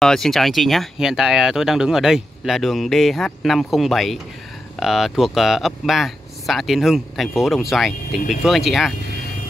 Ờ, xin chào anh chị nhé. Hiện tại à, tôi đang đứng ở đây là đường DH507 ờ, thuộc ờ, ấp 3, xã Tiến Hưng, thành phố Đồng Xoài, tỉnh Bình Phước anh chị ha.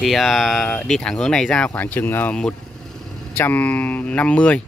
Thì à, đi thẳng hướng này ra khoảng chừng ờ, 150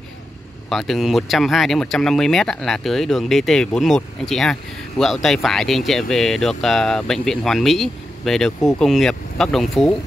khoảng từ 120 đến 150 mét là tới đường DT41 anh chị ha. Quẹo tay phải thì anh chị về được ờ, bệnh viện Hoàn Mỹ, về được khu công nghiệp Bắc Đồng Phú,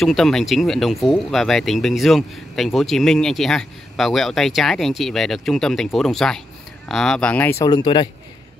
trung tâm hành chính huyện Đồng Phú và về tỉnh Bình Dương, thành phố Hồ Chí Minh anh chị ha. Và quẹo tay trái thì anh chị về được trung tâm thành phố Đồng Xoài. À, và ngay sau lưng tôi đây,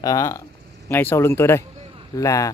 à, ngay sau lưng tôi đây là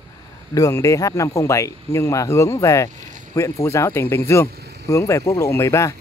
đường DH507 nhưng mà hướng về huyện Phú Giáo tỉnh Bình Dương, hướng về quốc lộ 13,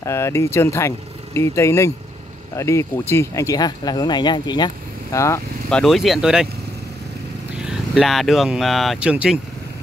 à, đi Trơn Thành, đi Tây Ninh, à, đi Củ Chi anh chị ha, là hướng này nhá anh chị nhá. Đó, và đối diện tôi đây là đường uh, Trường Trinh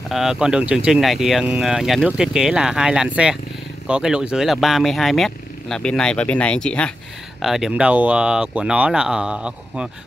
À, con đường Trường Trinh này thì ờ, nhà nước thiết kế là hai làn xe có cái lộ giới là 32 mét, là bên này và bên này anh chị ha. À, điểm đầu của nó là ở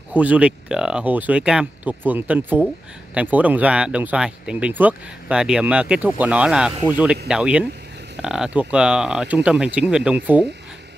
khu du lịch Hồ Suối Cam thuộc phường Tân Phú, thành phố Đồng Xoài, Đồng Xoài, tỉnh Bình Phước và điểm kết thúc của nó là khu du lịch Đảo Yến ờ, thuộc uh, trung tâm hành chính huyện Đồng Phú.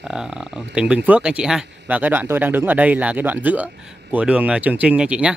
uh, tỉnh Bình Phước anh chị ha và cái đoạn tôi đang đứng ở đây là cái đoạn giữa của đường Trường Trinh anh chị nhé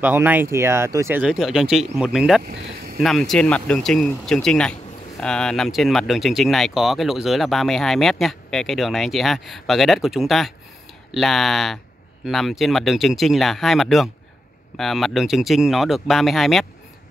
và hôm nay thì uh, tôi sẽ giới thiệu cho anh chị một miếng đất nằm trên mặt đường Trinh Trường Trinh này. À, nằm trên mặt đường Trường Trinh này có cái lộ giới là 32 m nhá. Cái cái đường này anh chị ha. Và cái đất của chúng ta là nằm trên mặt đường Trường Trinh là hai mặt đường. À, mặt đường Trường Trinh nó được 32 m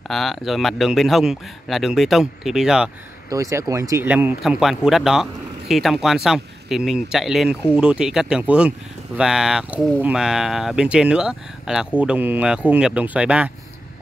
à, rồi mặt đường bên hông là đường bê tông. Thì bây giờ tôi sẽ cùng anh chị lên tham quan khu đất đó. Khi tham quan xong thì mình chạy lên khu đô thị Cát Tường Phú Hưng. Và khu mà bên trên nữa là khu đồng à, khu nghiệp Đồng Xoài 3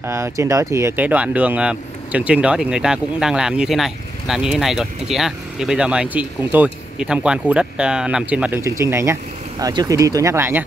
à, trên đó thì cái đoạn đường à, Trường Trinh đó thì người ta cũng đang làm như thế này làm như thế này rồi anh chị ha thì bây giờ mời anh chị cùng tôi đi tham quan khu đất à, nằm trên mặt đường Trường Trinh này nhé à, trước khi đi tôi nhắc lại nhé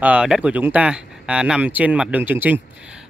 à, đất của chúng ta à, nằm trên mặt đường Trường Trinh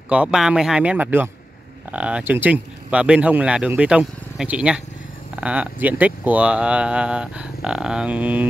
có 32 mét mặt đường à, Trường Trinh và bên hông là đường bê tông anh chị nhé à, diện tích của à, à,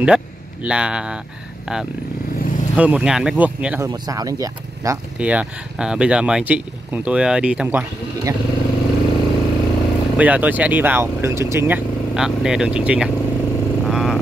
đất là à, hơn 1.000 mét vuông nghĩa là hơn một xào đấy anh chị ạ. Đó thì à, à bây giờ mời anh chị cùng tôi à, đi tham quan. Chị nhé bây giờ tôi sẽ đi vào đường Trường Trinh nhé đó, đây là đường Trường Trinh này. Đó.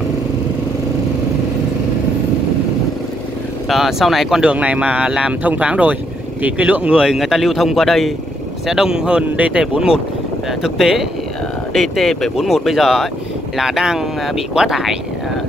À, sau này con đường này mà làm thông thoáng rồi thì cái lượng người người ta lưu thông qua đây sẽ đông hơn DT41 à, ờ, thực tế ờ, DT741 bây giờ ấy, là đang à, bị quá tải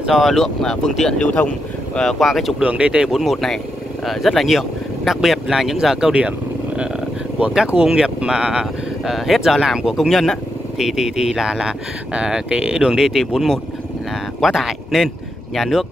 do lượng phương tiện lưu thông Ờ, qua cái trục đường DT41 này ờ, rất là nhiều. Đặc biệt là những giờ cao điểm ờ, của các khu công nghiệp mà hết giờ làm của công nhân á, thì thì thì là là cái đường DT41 là quá tải. Nên nhà nước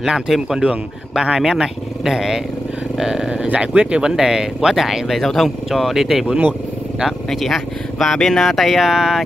làm thêm con đường 32 m này để giải quyết cái vấn đề quá tải về giao thông cho DT41 đó, anh chị ha. Và bên tay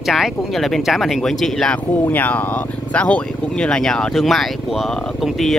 trái cũng như là bên trái màn hình của anh chị là khu nhà ở xã hội cũng như là nhà ở thương mại của công ty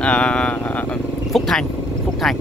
à, Phúc Thành Phúc Thành.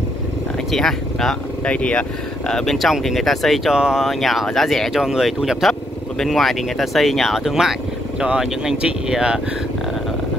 À, anh chị ha. Đó đây thì à, à, bên trong thì người ta xây cho nhà ở giá rẻ cho người thu nhập thấp. Và bên ngoài thì người ta xây nhà ở thương mại cho những anh chị à, à,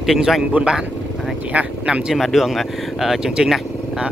kinh doanh buôn bán. À, anh chị ha. Nằm trên mặt đường à, à Trường trình này. Đó.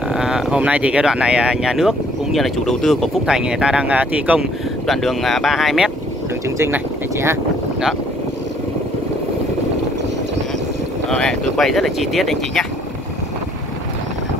À, hôm nay thì cái đoạn này à, nhà nước cũng như là chủ đầu tư của Phúc Thành người ta đang thi công đoạn đường 32m đường Trường trình này. Anh chị ha. Đó. Ờ, Rồi, tôi quay rất là chi tiết anh chị nhé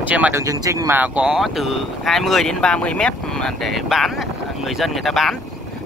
trên mặt đường Trường Trinh mà có từ 20 đến 30 mét mà để bán người dân người ta bán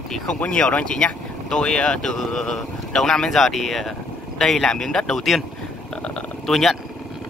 thì không có nhiều đâu anh chị nhé tôi ờ, từ đầu năm đến giờ thì ờ, đây là miếng đất đầu tiên tôi nhận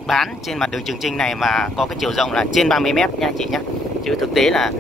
bán trên mặt đường Trường Trinh này mà có cái chiều rộng là trên 30 mét nha anh chị nhé chứ thực tế là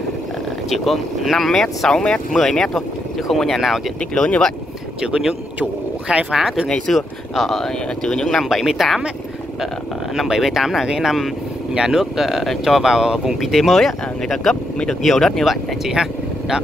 chỉ có 5 mét, 6 mét, 10 mét thôi chứ không có nhà nào diện tích lớn như vậy. Chỉ có những chủ khai phá từ ngày xưa ở từ những năm 78 ấy. Ờ, năm 78 là cái năm nhà nước ờ, cho vào vùng kinh tế mới à, người ta cấp mới được nhiều đất như vậy anh chị ha. Đó,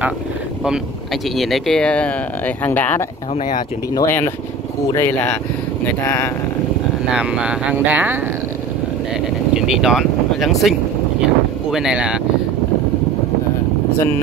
đó. hôm anh chị nhìn thấy cái hang đá đấy hôm nay là chuẩn bị Noel rồi. Khu đây là người ta à, làm à, hang đá để chuẩn bị đón Giáng sinh. Khu bên này là dân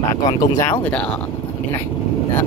bà con công giáo người ta ở bên này. Đó.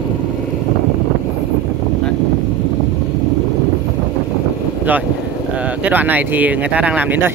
Rồi ờ, cái đoạn này thì người ta đang làm đến đây.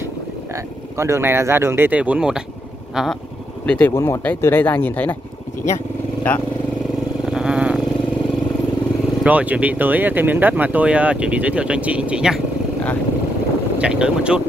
Đấy. con đường này là ra đường DT41 này. Đó DT41 đấy từ đây ra nhìn thấy này chị nhé đó. À. Rồi chuẩn bị tới cái miếng đất mà tôi uh, chuẩn bị giới thiệu cho anh chị anh chị nhá. À, Chạy tới một chút.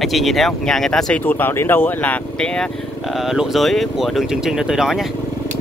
Anh chị nhìn thấy không? Nhà người ta xây thụt vào đến đâu ấy, là cái uh, lộ giới của đường Trường Trinh nó tới đó nhá.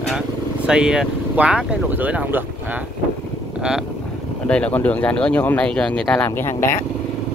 À, Xây quá cái lộ giới là không được. À. À đây là con đường ra nữa nhưng hôm nay người ta làm cái hang đá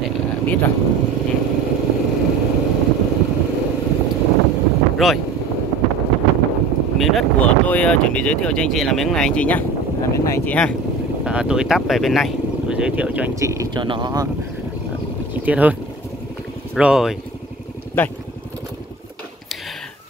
để biết rồi. Ừ. Rồi. Miếng đất của tôi ờ, chuẩn bị giới thiệu cho anh chị là miếng này anh chị nhá. Là miếng này anh chị ha. À, tôi tắp về bên này tôi giới thiệu cho anh chị cho nó ờ, chi tiết hơn. Rồi. Đây.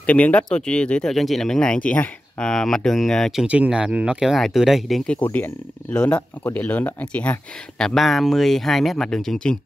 Cái miếng đất tôi giới thiệu cho anh chị là miếng này anh chị ha. À, mặt đường Trường Trinh là nó kéo dài từ đây đến cái cột điện lớn đó cột điện lớn đó anh chị ha. Là 32 mét mặt đường Trường Trinh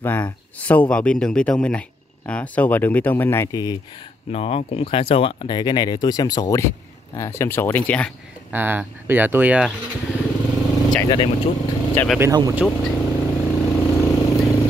và sâu vào bên đường bê tông bên này. Đó, sâu vào đường bê tông bên này thì nó cũng khá sâu ạ. Để cái này để tôi xem sổ đi. À, xem sổ đi anh chị ha. À, bây giờ tôi uh, chạy ra đây một chút chạy về bên hông một chút.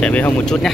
Chạy về hông một chút nhá.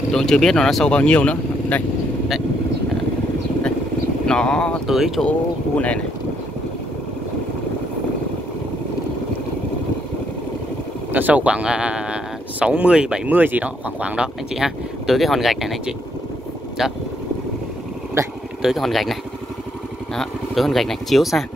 Tôi cũng chưa biết nó, nó sâu bao nhiêu nữa. Đây đây, à, đây. nó tới chỗ khu này này. Nó sâu khoảng à, 60 70 gì đó khoảng khoảng đó anh chị ha. Tới cái hòn gạch này này anh chị. Đó. Đây tới cái hòn gạch này. Đó tới hòn gạch này chiếu sang.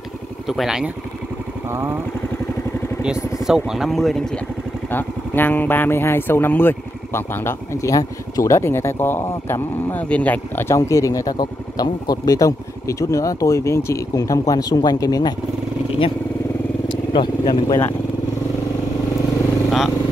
Tôi quay lại nhé đó. Thì sâu khoảng 50 đấy anh chị ạ. Đó ngang 32 sâu 50 khoảng khoảng đó anh chị ha. Chủ đất thì người ta có cắm viên gạch ở trong kia thì người ta có cắm cột bê tông. Thì chút nữa tôi với anh chị cùng tham quan xung quanh cái miếng này anh chị nhé rồi giờ mình quay lại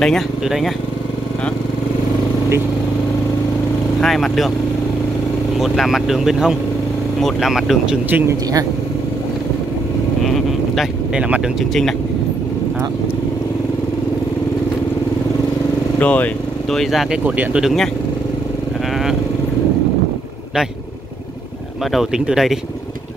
đây nhá từ đây nhá. Đó. đi. Hai mặt đường. Một là mặt đường bên hông một là mặt đường trường trinh anh chị ha đây đây là mặt đường trường trinh này. Đó. rồi tôi ra cái cột điện tôi đứng nhá. À, đây. Bắt đầu tính từ đây đi.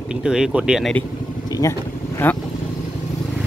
Tính từ cái cột điện này đi chị nhá. Đó.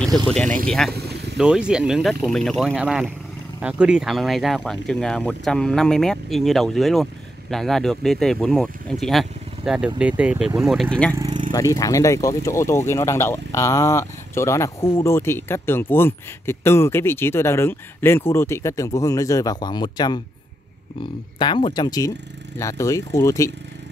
Tính từ cột điện này anh chị ha. Đối diện miếng đất của mình nó có cái ngã ba này à, cứ đi thẳng đường này ra khoảng chừng 150 à, mét y như đầu dưới luôn là ra được DT41 anh chị ha. Ra được DT741 anh chị nhá. Và đi thẳng lên đây có cái chỗ ô tô kia nó đang đậu à, chỗ đó là khu đô thị Cát Tường Phú Hưng. Thì từ cái vị trí tôi đang đứng lên khu đô thị Cát Tường Phú Hưng nó rơi vào khoảng 108 109 là tới khu đô thị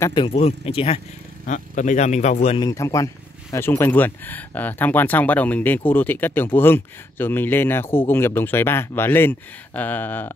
Cát Tường Phú Hưng anh chị ha. Đó. còn bây giờ mình vào vườn mình tham quan. À, xung quanh vườn. À, tham quan xong bắt đầu mình lên khu đô thị Cát Tường Phú Hưng rồi mình lên à, khu công nghiệp Đồng Xoài 3 và lên à,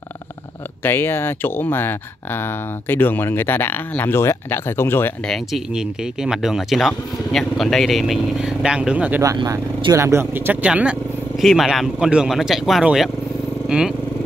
cái à, chỗ mà à, cái đường mà người ta đã làm rồi á, đã khởi công rồi để anh chị nhìn cái cái mặt đường ở trên đó nhé còn đây thì mình đang đứng ở cái đoạn mà chưa làm đường thì chắc chắn khi mà làm con đường mà nó chạy qua rồi á ừ,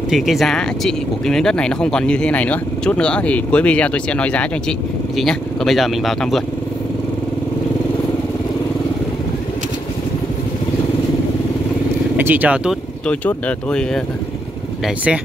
thì cái giá trị của cái miếng đất này nó không còn như thế này nữa. Chút nữa thì cuối video tôi sẽ nói giá cho anh chị anh chị nhé còn bây giờ mình vào thăm vườn. Chị chờ tốt tôi chốt để tôi ờ, để xe.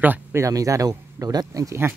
Rồi bây giờ mình ra đầu đầu đất anh chị ha.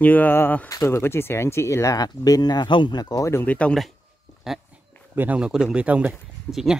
Như ờ, tôi vừa có chia sẻ anh chị là bên hông là có cái đường bê tông đây. Đấy, bên hông là có đường bê tông đây anh chị nhé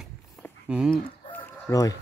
ừ. rồi.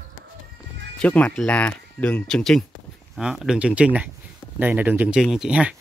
Trước mặt là đường Trường Trinh. Đó, đường Trường Trinh này. Đây là đường Trường Trinh anh chị ha.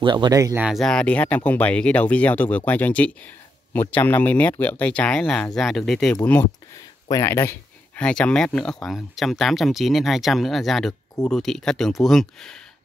Quẹo vào đây là ra DH507 cái đầu video tôi vừa quay cho anh chị. 150m quẹo tay trái là ra được DT41 Quay lại đây 200m nữa khoảng 180 đến 200 nữa là ra được khu đô thị Cát Tường Phú Hưng.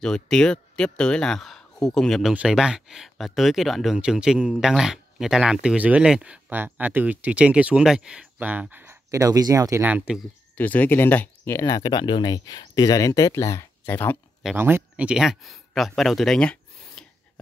Rồi tiếp tiếp tới là khu công nghiệp Đồng Xoài 3 Và tới cái đoạn đường Trường Trinh đang làm. Người ta làm từ dưới lên và à, từ từ trên kia xuống đây. Và cái đầu video thì làm từ từ dưới kia lên đây. Nghĩa là cái đoạn đường này từ giờ đến Tết là giải phóng Giải phóng hết anh chị ha. Rồi bắt đầu từ đây nhé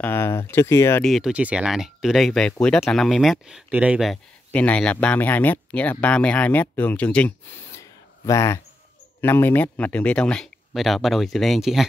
à, trước khi ờ, đi tôi chia sẻ lại này. Từ đây về cuối đất là 50m từ đây về bên này là 32m nghĩa là 32m đường Trường Trinh và 50m mặt đường bê tông này. Bây giờ bắt đầu từ đây anh chị ha.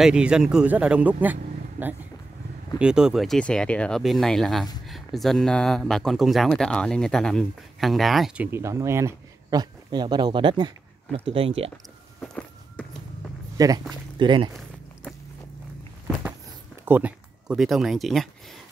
Đây thì dân cư rất là đông đúc nhá. Đấy. Như tôi vừa chia sẻ thì ở bên này là dân ờ, bà con công giáo người ta ở nên người ta làm hàng đá này, chuẩn bị đón Noel này. Rồi, bây giờ bắt đầu vào đất nhá. Được từ đây anh chị ạ. đây này từ đây này. Cột này cột bê tông này anh chị nhé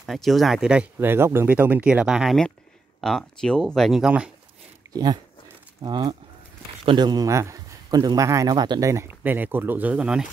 Đấy, chiếu dài từ đây về góc đường bê tông bên kia là 32 mét. Đó chiếu về nhìn góc này. Chị ha. Đó. Con đường mà, con đường 32 nó vào tận đây này. Đây là cột lộ giới của nó này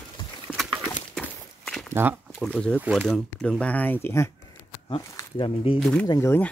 đó, cột lộ giới của đường đường 32 anh chị ha. Đó, bây giờ mình đi đúng ranh giới nhá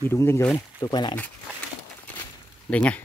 đi đúng ranh giới này, tôi quay lại này. Đây nha.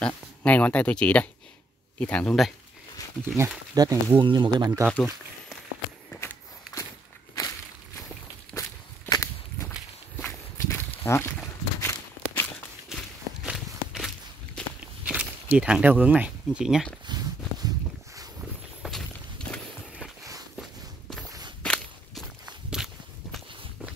Đó, ngay ngón tay tôi chỉ đây. Đi thẳng xuống đây. Anh chị nhá đất này vuông như một cái bàn cọp luôn. Đó. Đi thẳng theo hướng này anh chị nhé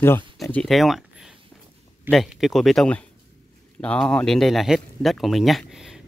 Rồi, anh chị thấy không ạ? Đây, cái cột bê tông này. Đó, đến đây là hết đất của mình nhá.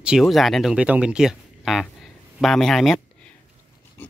Chiếu dài đến đường bê tông bên kia à 32 mét.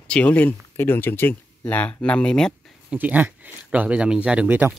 Chiếu lên cái đường Trường Trinh là 50 mét anh chị ha. Rồi bây giờ mình ra đường bê tông.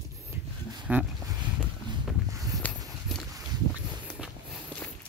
Đó.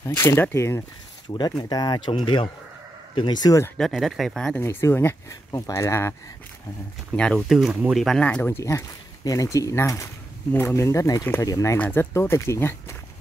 Đấy, trên đất thì chủ đất người ta trồng điều từ ngày xưa rồi đất này đất khai phá từ ngày xưa nhá không phải là à, nhà đầu tư mà mua đi bán lại đâu anh chị ha nên anh chị nào mua miếng đất này trong thời điểm này là rất tốt anh chị nhé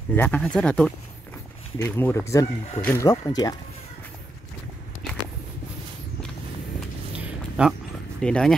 giá rất là tốt để mua được dân của dân gốc anh chị ạ đó đến đó nhé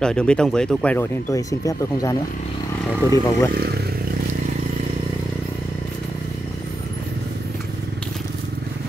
rồi đường bê tông với tôi quay rồi nên tôi xin phép tôi không ra nữa. Rồi tôi đi vào vườn.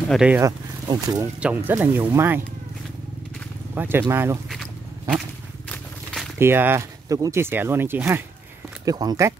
Ở đây ờ, ông chủ trồng rất là nhiều mai. Quá trời mai luôn. Đó. Thì ờ, tôi cũng chia sẻ luôn anh chị ha. Cái khoảng cách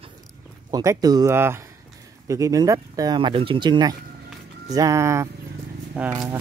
khoảng cách từ ờ, từ cái miếng đất mặt đường Trường Trinh này ra à,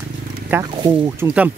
các khu trung tâm.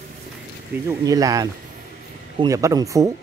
Ví dụ như là khu nghiệp Bắc Đồng Phú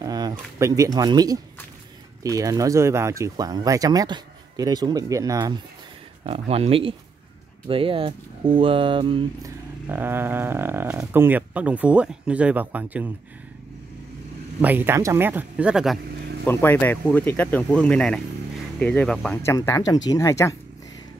à, bệnh viện Hoàn Mỹ thì ờ, nó rơi vào chỉ khoảng vài trăm mét thôi từ đây xuống bệnh viện à, Hoàn Mỹ với à, khu à, công nghiệp Bắc Đồng Phú ấy, nó rơi vào khoảng chừng 7 800 mét thôi, rất là gần. Còn quay về khu đô thị Cát Tường Phú Hưng bên này này thì rơi vào khoảng 180 190 200.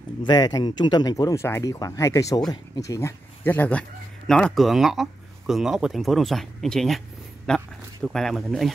Về thành trung tâm thành phố Đồng Xoài đi khoảng hai cây số rồi anh chị nhé, rất là gần. Nó là cửa ngõ, cửa ngõ của thành phố Đồng Xoài anh chị nhé. Đó, tôi quay lại một lần nữa nhé.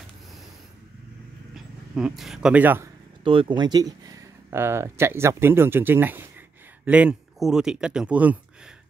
Ừ. Còn bây giờ tôi cùng anh chị uh, chạy dọc tuyến đường Trường Trinh này lên khu đô thị Cát Tường Phú Hưng,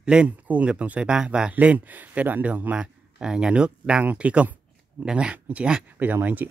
lên khu nghiệp Đồng Xoài 3 và lên cái đoạn đường mà uh, nhà nước đang thi công đang làm anh chị ha bây giờ mời anh chị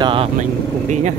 giờ mình cùng đi nhé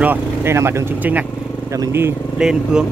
rồi đây là mặt đường Trường Trinh này. Giờ mình đi lên hướng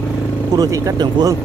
khu đô thị Cát Tường Phú Hưng.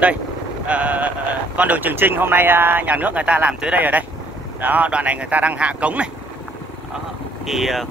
Đây à, con đường Trường Trinh hôm nay à, nhà nước người ta làm tới đây ở đây. Đó đoạn này người ta đang hạ cống này. Đó, thì ờ,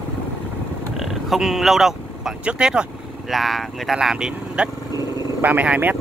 không lâu đâu khoảng trước Tết thôi, là người ta làm đến đất 32 mét.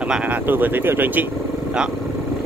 À, mà à, tôi vừa giới thiệu cho anh chị. Đó.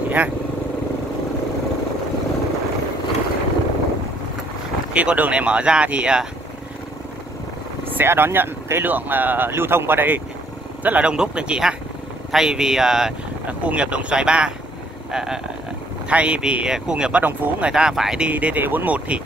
Chị ha. Khi con đường này mở ra thì à, sẽ đón nhận cái lượng lưu thông qua đây rất là đông đúc, anh chị ha. Thay vì khu nghiệp Đồng Xoài 3 thay vì khu nghiệp Bắc Đồng Phú, người ta phải đi DT41 thì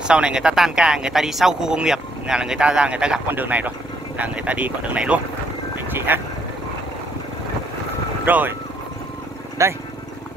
sau này người ta tan ca, người ta đi sau khu công nghiệp là người ta ra người ta gặp con đường này rồi. Là người ta đi con đường này luôn. Anh chị ha rồi. Đây.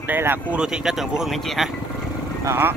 Đây là khu đô thị Cát Tường Phú Hưng anh chị ha. Đó.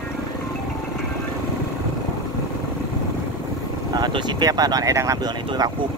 À, tôi xin phép à, đoạn này đang làm đường này tôi vào khu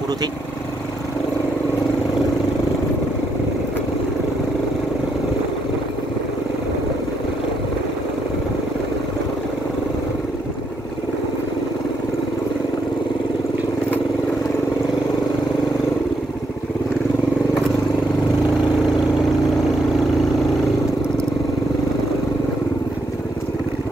khu đô thị.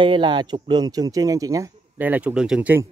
Đây là trục đường Trường Trinh anh chị nhé. Đây là trục đường Trường Trinh.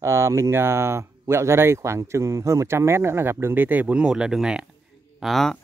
À, mình à, quẹo ra đây khoảng chừng hơn 100 mét nữa là gặp đường DT41 là đường này ạ. Đó.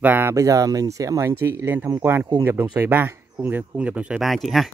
Và bây giờ mình sẽ mời anh chị lên tham quan khu nghiệp Đồng Xoài 3 khu nghiệp, khu nghiệp Đồng Xoài 3 anh chị ha.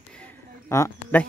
Đó đây.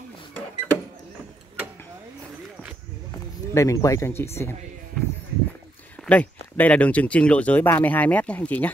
Đây mình quay cho anh chị xem. Đây đây là đường Trường Trinh lộ giới 32 mét nhé anh chị nhé.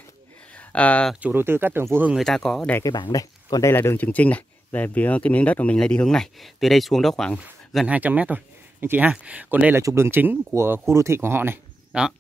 À, chủ đầu tư các tường Phú Hưng người ta có để cái bảng đây. Còn đây là đường Trường Trinh này về phía cái miếng đất của mình lại đi hướng này. Từ đây xuống đó khoảng gần 200 mét thôi. Anh chị ha. Còn đây là trục đường chính của khu đô thị của họ này. Đó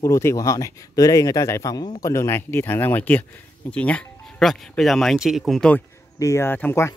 khu đô thị của họ này. Tới đây người ta giải phóng con đường này đi thẳng ra ngoài kia. Anh chị nhé rồi bây giờ mời anh chị cùng tôi đi uh, tham quan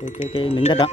cái, cái, cái miếng đất đó.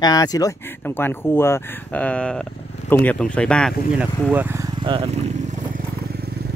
À xin lỗi tham quan khu uh, uh, công nghiệp Đồng xoáy 3 cũng như là khu uh,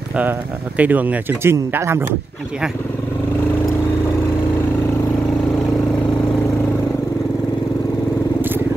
uh, cây đường Trường Trinh đã làm rồi. Anh chị ha.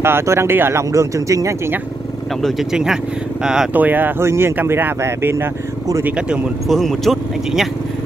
À, tôi đang đi ở lòng đường Trường Trinh nhé anh chị nhé lòng đường Trường Trinh ha. À, tôi uh, hơi nghiêng camera về bên uh, khu đô thị Cát Tường một Phú Hưng một chút anh chị nhé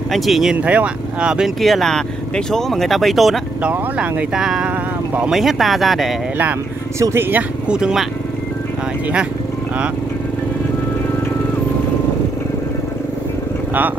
anh chị nhìn thấy không ạ? À, bên kia là cái chỗ mà người ta vây tôn á đó là người ta bỏ mấy hecta ra để làm siêu thị nhá khu thương mại. À, anh chị ha. Đó. Đó.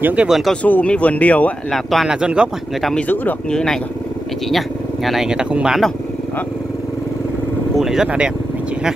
Những cái vườn cao su mấy vườn điều á, là toàn là dân gốc à, người ta mới giữ được như thế này rồi anh chị nhá nhà này người ta không bán đâu. Đó. khu này rất là đẹp anh chị ha.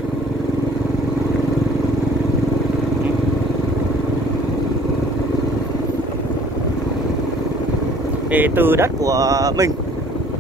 Thì từ đất của mình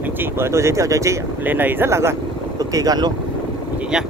anh chị bởi tôi giới thiệu cho chị lên này rất là gần cực kỳ gần luôn anh chị nhá.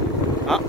Đó.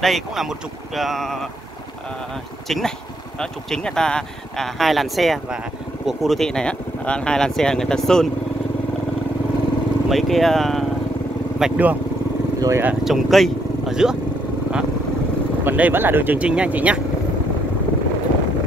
Đây cũng là một trục uh, chính này. Đó, trục chính người ta à, hai làn xe và của khu đô thị này á. À, hai làn xe người ta sơn mấy cái à, vạch đường rồi à, trồng cây ở giữa. Đó. còn đây vẫn là đường Trường Trinh nha anh chị nhá.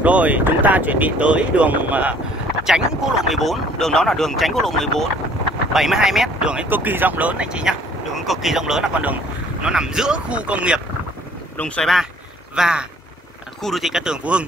Rồi chúng ta chuẩn bị tới đường à, tránh quốc lộ 14 đường đó là đường tránh quốc lộ 14 72 mét đường ấy cực kỳ rộng lớn anh chị nhá. Đường cực kỳ rộng lớn là con đường nó nằm giữa khu công nghiệp Đồng Xoài ba và khu đô thị Cát Tường Phú Hưng.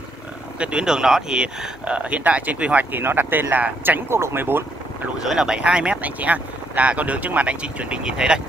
Cái tuyến đường đó thì uh, hiện tại trên quy hoạch thì nó đặt tên là tránh quốc lộ 14, lộ giới là 72 m anh chị ha. Là con đường trước mặt anh chị chuẩn bị nhìn thấy đây.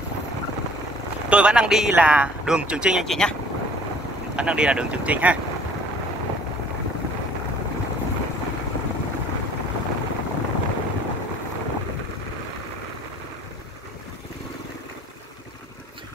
Tôi vẫn đang đi là đường Trường Trinh anh chị nhé. Vẫn đang đi là đường Trường Trinh ha.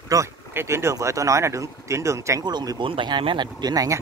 Rồi, cái tuyến đường vừa tôi nói là đường tuyến đường tránh quốc lộ 14 72 m là tuyến này nhá.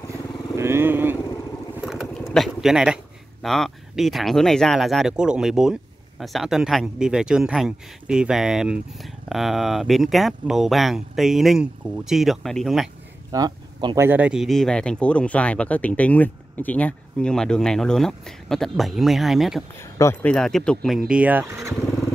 Đây, tuyến này đây. Đó, đi thẳng hướng này ra là ra được quốc lộ 14 xã Tân Thành đi về Trơn Thành, đi về uh, Bến Cát, Bầu Bàng, Tây Ninh, Củ Chi được là đi hướng này. Đó, còn quay ra đây thì đi về thành phố Đồng Xoài và các tỉnh Tây Nguyên anh chị nhá. Nhưng mà đường này nó lớn lắm, nó tận 72 m rồi. Rồi, bây giờ tiếp tục mình đi uh,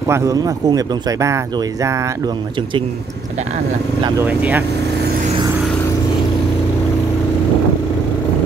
qua hướng ờ, khu nghiệp Đồng Xoài 3 rồi ra đường Trường Trinh đã làm rồi anh chị ha.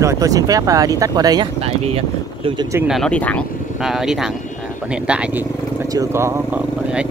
Rồi tôi xin phép à, đi tắt qua đây nhé. Tại vì à, đường Trường Trinh là nó đi thẳng. À, Đi thẳng. À, Còn hiện tại thì nó chưa có, có, có đấy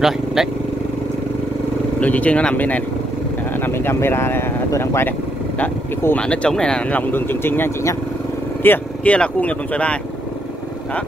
Rồi đấy. Đường Trường Trinh nó nằm bên này, này. À, Nằm bên camera à, tôi đang quay đây. Đó cái khu mảng đất trống này là lòng đường Trường Trinh nha anh chị nhá. Kia kia là khu nghiệp đồng xoài bài. Đó.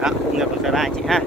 Đó, khu nghiệp đồng xoài bài chị ha.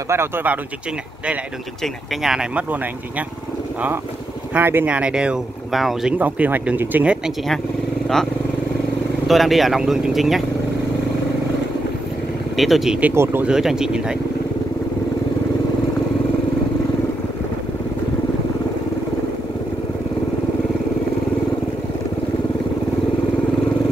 Rồi bắt đầu tôi vào đường Trường Trinh này. Đây lại đường Trường Trinh này. Cái nhà này mất luôn này anh chị nhá. Đó. Hai bên nhà này đều vào dính vào quy hoạch đường Trường Trinh hết anh chị ha. Đó. Tôi đang đi ở lòng đường Trường Trinh nhé tí tôi chỉ cái cột độ dưới cho anh chị nhìn thấy.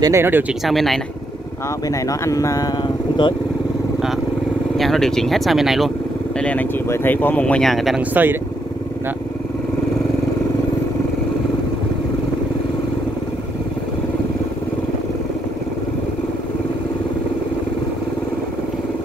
Đến đây nó điều chỉnh sang bên này này. Đó, bên này nó ăn uh, tới. Đó. nhà nó điều chỉnh hết sang bên này luôn. Đây nên anh chị mới thấy có một ngôi nhà người ta đang xây đấy. Đó.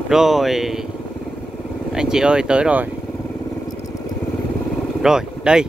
rồi, anh chị ơi, tới rồi. Rồi, đây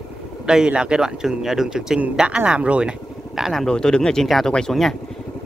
đây là cái đoạn trường à, đường trường trinh đã làm rồi này. Đã làm rồi, tôi đứng ở trên cao, tôi quay xuống nha.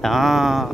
Đó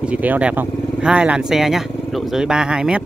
thì chị thấy nó đẹp không? Hai làn xe nhá, Độ giới 32 mét.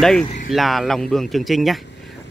Đây là lòng đường Trường Trinh nhá.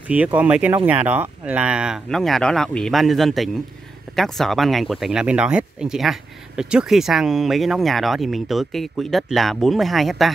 Phía có mấy cái nóc nhà đó là, Nóc nhà đó là Ủy ban Nhân dân tỉnh, Các sở ban ngành của tỉnh là bên đó hết, anh chị ha. Rồi Trước khi sang mấy cái nóc nhà đó Thì mình tới cái quỹ đất là 42 hecta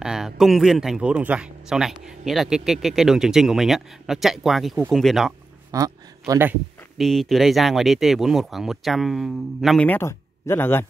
à, Công viên thành phố Đồng Xoài Sau này Nghĩa là cái cái cái cái đường Trường Trinh của mình á Nó chạy qua cái khu công viên đó, đó. Còn đây Đi từ đây ra ngoài DT41 khoảng 150 mét thôi Rất là gần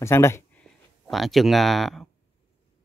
Còn sang đây Khoảng chừng à,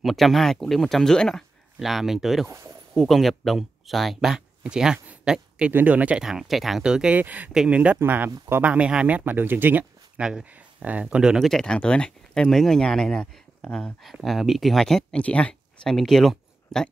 120 cũng đến 150 nữa là mình tới được khu công nghiệp Đồng Xoài 3 anh chị ha. Đấy, cái tuyến đường nó chạy thẳng chạy thẳng tới cái cái miếng đất mà có 32 mét mà đường Trường Trinh á là à, con đường nó cứ chạy thẳng tới này. Đây mấy ngôi nhà này là à, à, bị quy hoạch hết anh chị ha. Sang bên kia luôn. Đấy.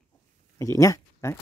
Anh chị nhá. Đấy.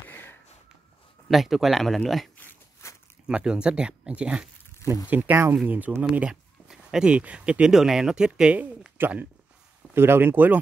Đây tôi quay lại một lần nữa này. Mặt đường rất đẹp anh chị ha. Mình trên cao mình nhìn xuống nó mới đẹp. Đấy thì cái tuyến đường này nó thiết kế chuẩn từ đầu đến cuối luôn.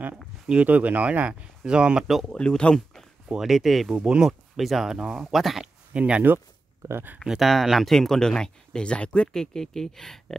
Đó. Như tôi vừa nói là do mật độ lưu thông của DT 41 bây giờ nó quá tải nên nhà nước ờ, người ta làm thêm con đường này để giải quyết cái cái cái ờ,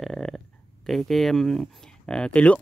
cái cái, cái cái, ờ, cái lượng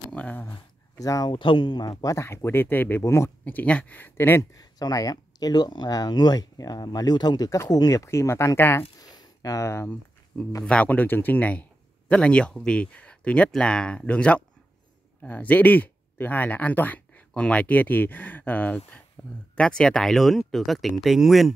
giao thông mà quá tải của DT 741 anh chị nhá. Thế nên sau này á cái lượng à, người à, mà lưu thông từ các khu nghiệp khi mà tan ca à, vào con đường Trường Trinh này rất là nhiều. Vì thứ nhất là đường rộng dễ đi thứ hai là an toàn. Còn ngoài kia thì uh, các xe tải lớn từ các tỉnh Tây Nguyên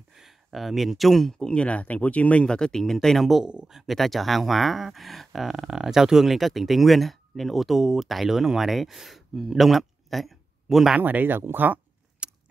uh, miền Trung cũng như là thành phố Hồ Chí Minh và các tỉnh miền Tây Nam Bộ người ta chở hàng hóa uh, giao thương lên các tỉnh Tây Nguyên nên ô tô tải lớn ở ngoài đấy ừ, đông lắm đấy buôn bán ngoài đấy giờ cũng khó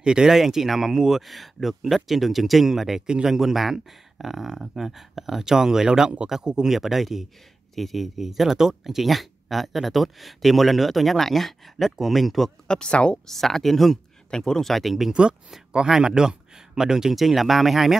thì tới đây anh chị nào mà mua được đất trên đường Trường Trinh mà để kinh doanh buôn bán à, à, à cho người lao động của các khu công nghiệp ở đây thì thì thì, thì rất là tốt anh chị nhé Đấy, rất là tốt. Thì một lần nữa tôi nhắc lại nhé. Đất của mình thuộc ấp 6, xã Tiến Hưng, thành phố Đồng Xoài, tỉnh Bình Phước. Có hai mặt đường. Mặt đường Trường Trinh là 32 m.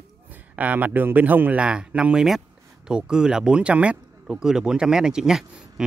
À, mặt đường bên hông là 50 m. Thổ cư là 400 m. Thổ cư là 400 m anh chị nhé. Ừ.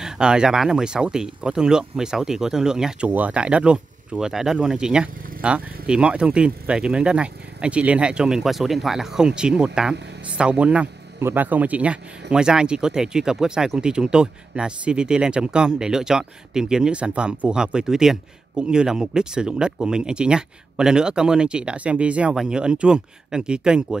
À, giá bán là 16 tỷ có thương lượng, 16 tỷ có thương lượng nhá, chủ ở tại đất luôn, chủ ở tại đất luôn anh chị nhé. Đó, thì mọi thông tin về cái miếng đất này anh chị liên hệ cho mình qua số điện thoại là 0918 645 130 anh chị nhé. Ngoài ra anh chị có thể truy cập website công ty chúng tôi là cvtland.com để lựa chọn tìm kiếm những sản phẩm phù hợp với túi tiền cũng như là mục đích sử dụng đất của mình anh chị nhé. Một lần nữa cảm ơn anh chị đã xem video và nhớ ấn chuông đăng ký kênh của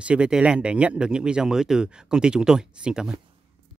CVT Land để nhận được những video mới từ công ty chúng tôi. Xin cảm ơn.